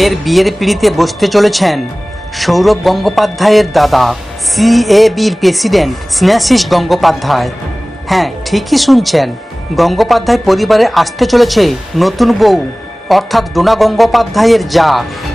ফের বিয়ের পিড়িতে বসতে চলেছেন সৌরভ গঙ্গোপাধ্যায়ের দাদা সিএবির প্রেসিডেন্ট স্নেহাশিস গঙ্গোপাধ্যায়। হ্যাঁ ঠিকই শুনছেন, গঙ্গোপাধ্যায় পরিবারে আসতে চলেছে নতুন বউ, অর্থাৎ ডোনা গঙ্গোপাধ্যায়ের যা।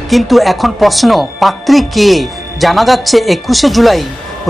কিন্তু এখন প্রশ্ন, পাত্রী কে? জানা যাচ্ছে একুশে জুলাই,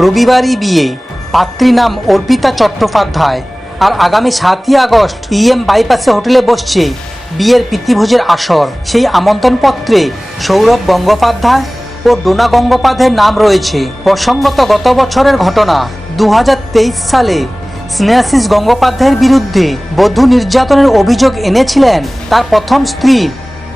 রবিবারই বিয়ে পাত্রী নাম অর্পিতা চট্টোপাধ্যায়। আর আগামী সাতই আগস্ট ইএম বাইপাসে হোটেলে বসছে বিয়ের প্রীতিভোজের আসর। সেই আমন্ত্রণপত্রে সৌরভ গঙ্গোপাধ্যায় ও ডোনা গঙ্গোপাধ্যায়ের নাম রয়েছে। প্রসঙ্গত গত বছরের ঘটনা দু হাজার তেইশ সালে স্নেহাশিস গঙ্গোপাধ্যায়ের বিরুদ্ধে বধূ নির্যাতনের অভিযোগ এনেছিলেন তার প্রথম স্ত্রী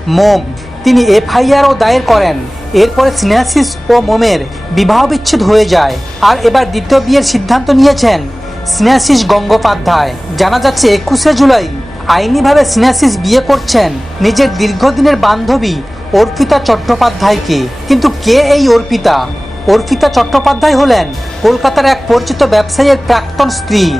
মোম। তিনি এফআইআরও দায়ের করেন। এরপরে স্নেহাশিস ও মোমের বিবাহ বিচ্ছেদ হয়ে যায়। আর এবার দ্বিতীয় বিয়ের সিদ্ধান্ত নিয়েছেন স্নেহাশিস গঙ্গোপাধ্যায়। জানা যাচ্ছে, একুশে জুলাই আইনিভাবে স্নেহাশিস বিয়ে করছেন নিজের দীর্ঘদিনের বান্ধবী অর্পিতা চট্টোপাধ্যায়কে। কিন্তু কে এই অর্পিতা? অর্পিতা চট্টোপাধ্যায় হলেন কলকাতার এক পরিচিত ব্যবসায়ীর প্রাক্তন স্ত্রী।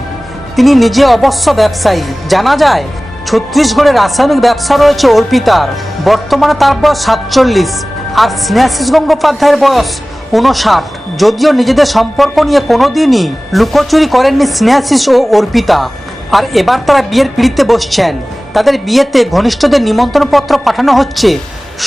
তিনি নিজে অবশ্য ব্যবসায়ী। জানা যায়, ছত্তিশগড়ে রাসায়নিক ব্যবসা রয়েছে অর্পিতার। বর্তমানে তার বয়স সাতচল্লিশ। আর স্নেহাশিস গঙ্গোপাধ্যায়ের বয়স উনষাট যদিও নিজেদের সম্পর্ক নিয়ে কোনোদিনই লুকোচুরি করেননি স্নেহাশিস ও অর্পিতা। আর এবার তারা বিয়ের পিড়িতে বসছেন। তাদের বিয়েতে ঘনিষ্ঠদের নিমন্ত্রণপত্র পাঠানো হচ্ছে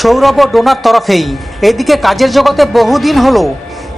সৌরভ ও ডোনার তরফেই। এদিকে কাজের জগতে বহুদিন হলো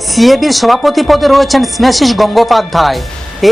সিএবির সভাপতি পদে রয়েছেন স্নেহাশিস গঙ্গোপাধ্যায়।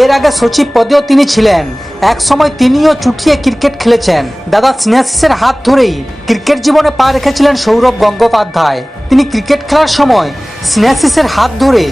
এর আগে সচিব পদেও তিনি ছিলেন। এক সময় তিনিও চুটিয়ে ক্রিকেট খেলেছেন। দাদা স্নেহাশিসের হাত ধরেই ক্রিকেট জীবনে পা রেখেছিলেন সৌরভ গঙ্গোপাধ্যায়। তিনি ক্রিকেট খেলার সময় স্নেহাশিসের হাত ধরে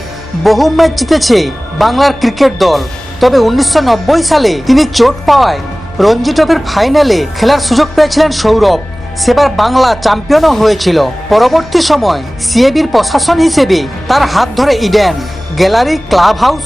বহু ম্যাচ জিতেছে বাংলার ক্রিকেট দল। তবে উনিশশো নব্বই সালে তিনি চোট পাওয়ায় রঞ্জি ট্রফির ফাইনালে খেলার সুযোগ পেয়েছিলেন সৌরভ। সেবার বাংলা চ্যাম্পিয়নও হয়েছিল। পরবর্তী সময় সিএবির প্রশাসন হিসেবে তার হাত ধরে ইডেন। গ্যালারি ক্লাব হাউস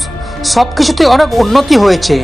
সব কিছুতে অনেক উন্নতি হয়েছে।